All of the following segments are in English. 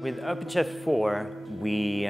With OpenShift 4, we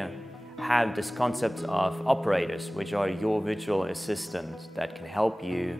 have this concept of operators, which are your virtual assistants that can help you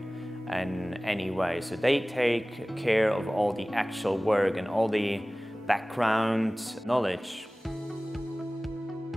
in any way. So they take care of all the actual work and all the background knowledge.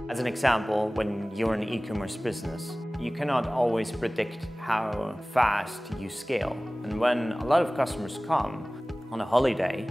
As an example, when you're an e-commerce business, you cannot always predict how fast you scale. And when a lot of customers come on a holiday,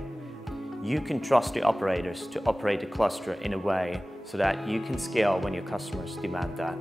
you can trust the operators to operate the cluster in a way so that you can scale when your customers demand that.